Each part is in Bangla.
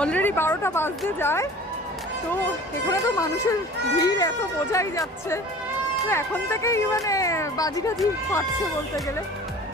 অলরেডি বারোটা বাজতে যায়। তো এখানে তো মানুষের ভিড় এত, বোঝাই যাচ্ছে। তো এখন থেকেই মানে বাজি গাজি ফাটছে বলতে গেলে।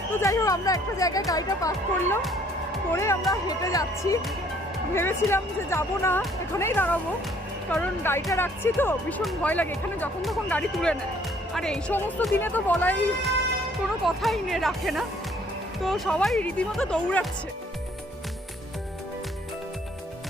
তো যাই হোক, আমরা একটা জায়গায় গাড়িটা পার্ক করলাম। করে আমরা হেঁটে যাচ্ছি। ভেবেছিলাম যে যাব না, এখানেই দাঁড়াবো। কারণ গাড়িটা রাখছি তো, ভীষণ ভয় লাগে। এখানে যখন তখন গাড়ি তুলে নেয়। আর এই সমস্ত দিনে তো বলাই কোনো কথাই রাখে না। তো সবাই রীতিমতো দৌড়াচ্ছে।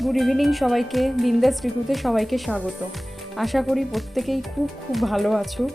গুড ইভিনিং সবাইকে, বিন্দাস ঋতুতে সবাইকে স্বাগত। আশা করি প্রত্যেকেই খুব খুব ভালো আছো।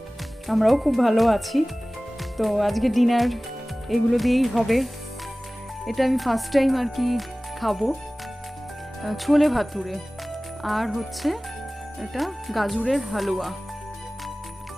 আমরাও খুব ভালো আছি। তো আজকে ডিনার এগুলো দিয়েই হবে। এটা আমি ফার্স্ট টাইম আর কি খাব। ছোলে ভাতুরে। আর হচ্ছে এটা গাজরের হালুয়া।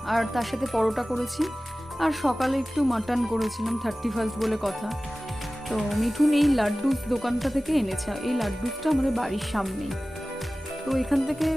আর তার সাথে পরোটা করেছি। আর সকালে একটু মাটন করেছিলাম থার্টি ফার্স্ট বলে কথা। তো মিঠুন এই লাড্ডুস দোকানটা থেকে এনেছে। এই লাড্ডুসটা আমাদের বাড়ির সামনেই। তো এখান থেকে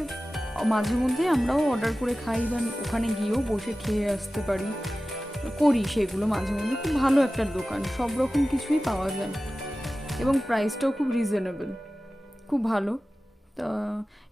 মাঝে মধ্যে আমরাও অর্ডার করে খাই বা ওখানে গিয়েও বসে খেয়ে আসতে পারি। করি সেগুলো মাঝে মধ্যে, খুব ভালো একটা দোকান, সব রকম কিছুই পাওয়া যায়। এবং প্রাইসটাও খুব রিজনেবল খুব ভালো। তা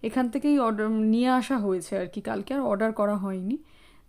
এখান থেকেই অর্ডার নিয়ে আসা হয়েছে আর কি, কালকে আর অর্ডার করা হয়নি।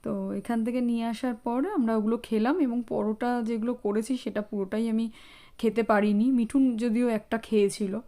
তো এখান থেকে নিয়ে আসার পরে আমরা ওগুলো খেলাম এবং পরোটা যেগুলো করেছি সেটা পুরোটাই আমি খেতে পারিনি। মিঠুন যদিও একটা খেয়েছিল।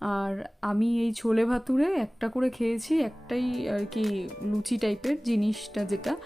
আর আমি এই ছোলে ভাতুরে একটা করে খেয়েছি, একটাই আর কি লুচি টাইপের জিনিসটা যেটা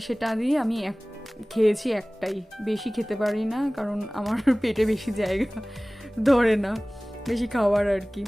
সেটা দিয়ে আমি এক, খেয়েছি একটাই। বেশি খেতে পারি না, কারণ আমার পেটে বেশি জায়গা ধরে না, বেশি খাওয়ার আর কি।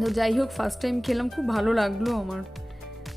তো যাই হোক ফার্স্ট টাইম খেলাম, খুব ভালো লাগল আমার।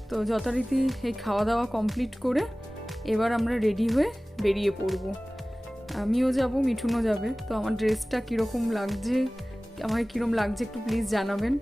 তো যথারীতি এই খাওয়া দাওয়া কমপ্লিট করে এবার আমরা রেডি হয়ে বেরিয়ে পড়ব। আমিও যাব, মিঠুনও যাবে। তো আমার ড্রেসটা কীরকম লাগছে, আমাকে কীরকম লাগছে একটু প্লিজ জানাবেন।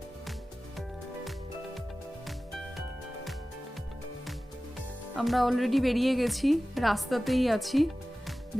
আমরা অলরেডি বেরিয়ে গেছি, রাস্তাতেই আছি।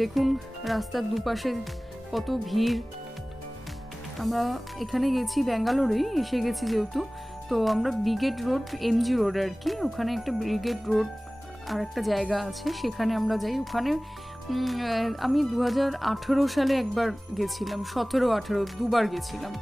দেখুন, রাস্তার দুপাশে কত ভিড়। আমরা এখানে গেছি ব্যাঙ্গালোরেই, এসে গেছি যেহেতু। তো আমরা ব্রিগেড রোড, এমজি রোড আর কি। ওখানে একটা ব্রিগেড রোড আর একটা জায়গা আছে, সেখানে আমরা যাই। ওখানে আমি দু হাজার আঠেরো সালে একবার গেছিলাম, সতেরো আঠেরো দুবার গেছিলাম।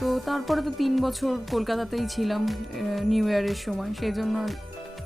তো তারপরে তো তিন বছর কলকাতাতেই ছিলাম নিউ ইয়ারের সময়, সেই জন্য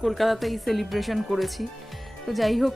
কলকাতাতেই সেলিব্রেশন করেছি। তো যাই হোক,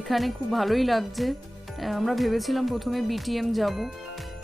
এখানে খুব ভালোই লাগছে। আমরা ভেবেছিলাম প্রথমে বিটিএম যাব।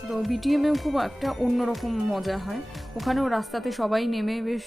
তো বিটিএমেও খুব একটা অন্যরকম মজা হয়। ওখানেও রাস্তাতে সবাই নেমে বেশ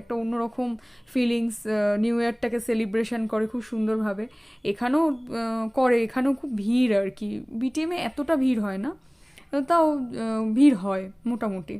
একটা অন্যরকম ফিলিংস নিউ ইয়ারটাকে সেলিব্রেশন করে খুব সুন্দরভাবে। এখানেও করে, এখানেও খুব ভিড় আর কি। বিটিএমে এতটা ভিড় হয় না। তাও ভিড় হয় মোটামুটি।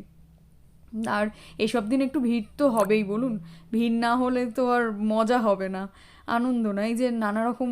আর এসব দিন একটু ভিড় তো হবেই বলুন। ভিড় না হলে তো আর মজা হবে না। আনন্দ না এই যে নানা রকম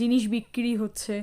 জিনিস বিক্রি হচ্ছে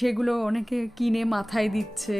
সেগুলো অনেকে কিনে মাথায় দিচ্ছে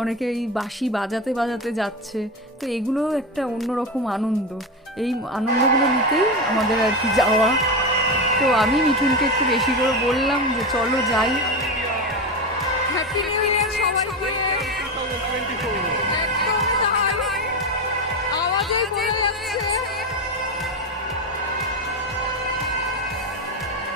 অনেকে এই বাঁশি বাজাতে বাজাতে যাচ্ছে তো এগুলো একটা অন্যরকম আনন্দ। এই আনন্দগুলো নিতেই আমাদের আর কি যাওয়া। তো আমি মিঠুনকে একটু বেশি করে বললাম যে চলো যাই। হ্যাপি নিউ ইয়ার সবাইকে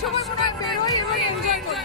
সবসময় মনে হয় বেরোই এবং এনজয় করি।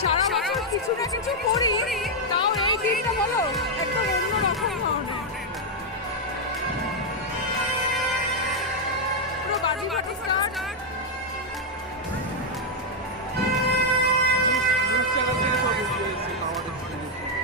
সারা বছর কিছু না কিছু করি তাও এই দিনটা বলো একদম অন্যরকম ধরনের। পুরো বাজি ফাটি স্টার্ট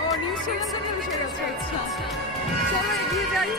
ও নিউজ চ্যানেল থেকে গেছে। আচ্ছা। চলো এগিয়ে যাই।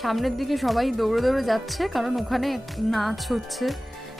সামনের দিকে সবাই দৌড়ে দৌড়ে যাচ্ছে কারণ ওখানে নাচ হচ্ছে।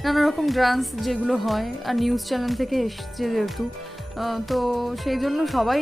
নানা রকম ডান্স যেগুলো হয়, আর নিউজ চ্যানেল থেকে এসছে যেহেতু তো সেই জন্য সবাই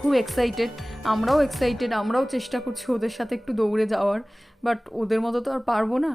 খুব এক্সাইটেড আমরাও এক্সাইটেড আমরাও চেষ্টা করছি ওদের সাথে একটু দৌড়ে যাওয়ার বাট ওদের মতো তো আর পারব না।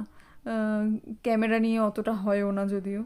ক্যামেরা নিয়ে অতটা হয়ও না যদিও।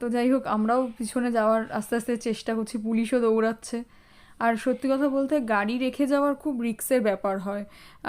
তো যাই হোক, আমরাও পিছনে যাওয়ার আস্তে আস্তে চেষ্টা করছি, পুলিশও দৌড়াচ্ছে। আর সত্যি কথা বলতে গাড়ি রেখে যাওয়ার খুব রিক্সের ব্যাপার হয়।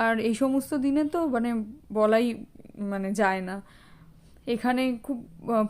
আর এই সমস্ত দিনে তো মানে বলাই মানে যায় না। এখানে খুব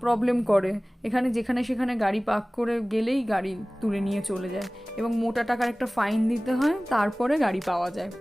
প্রবলেম করে। এখানে যেখানে সেখানে গাড়ি পার্ক করে গেলেই গাড়ি তুলে নিয়ে চলে যায় এবং মোটা টাকার একটা ফাইন দিতে হয়, তারপরে গাড়ি পাওয়া যায়।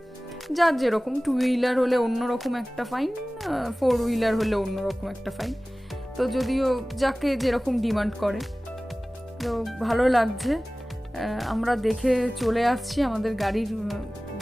যার যেরকম টু হুইলার হলে অন্যরকম একটা ফাইন ফোর হুইলার হলে অন্যরকম একটা ফাইন তো যদিও যাকে যেরকম ডিমান্ড করে। তো ভালো লাগছে। আমরা দেখে চলে আসছি আমাদের গাড়ির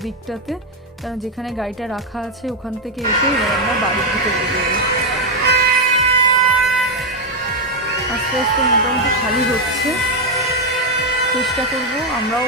দিকটাতে। যেখানে গাড়িটা রাখা আছে ওখান থেকে এসে এবার আমরা বাড়ির দিকে বেরোবো আস্তে আস্তে মোটামুটি খালি হচ্ছে। চেষ্টা করব আমরাও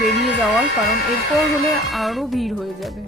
বেরিয়ে যাওয়ার, কারণ এরপর হলে আরও ভিড় হয়ে যাবে।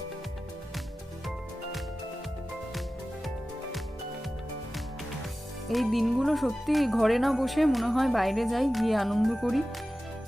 এই দিনগুলো সত্যি ঘরে না বসে মনে হয় বাইরে যাই, গিয়ে আনন্দ করি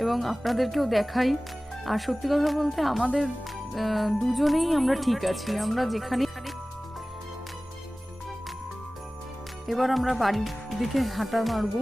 এবং আপনাদেরকেও দেখাই। আর সত্যি কথা বলতে আমাদের দুজনেই আমরা ঠিক আছি। আমরা যেখানে এবার আমরা বাড়ির দিকে হাঁটা মারবো,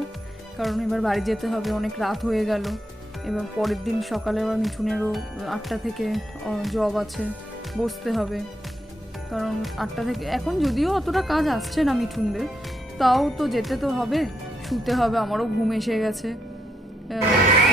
কারণ এবার বাড়ি যেতে হবে, অনেক রাত হয়ে গেল। এবার পরের দিন সকালে আবার মিঠুনেরও আটটা থেকে জব আছে, বসতে হবে। কারণ আটটা থেকে, এখন যদিও অতটা কাজ আসছে না মিঠুনদের, তাও তো যেতে তো হবে, শুতে হবে, আমারও ঘুম এসে গেছে।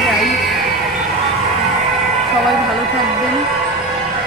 যাই সবাই ভালো থাকবেন।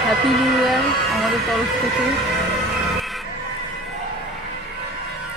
হ্যাপি নিউ ইয়ার আমাদের তরফ থেকে।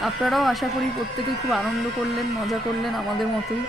আপনারাও আশা করি প্রত্যেকেই খুব আনন্দ করলেন, মজা করলেন আমাদের মতোই।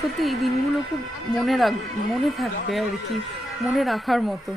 সত্যি এই দিনগুলো খুব মনে রাখ, মনে থাকবে আর কি, মনে রাখার মতো।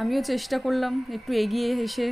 আমিও চেষ্টা করলাম একটু এগিয়ে এসে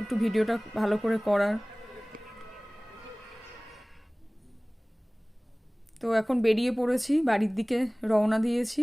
একটু ভিডিওটা ভালো করে করার। তো এখন বেরিয়ে পড়েছি, বাড়ির দিকে রওনা দিয়েছি।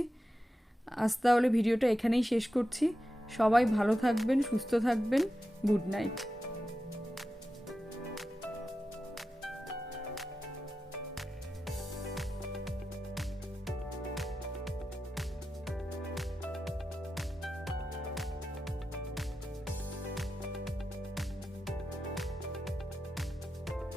আজ তাহলে ভিডিওটা এখানেই শেষ করছি। সবাই ভালো থাকবেন, সুস্থ থাকবেন। Good night.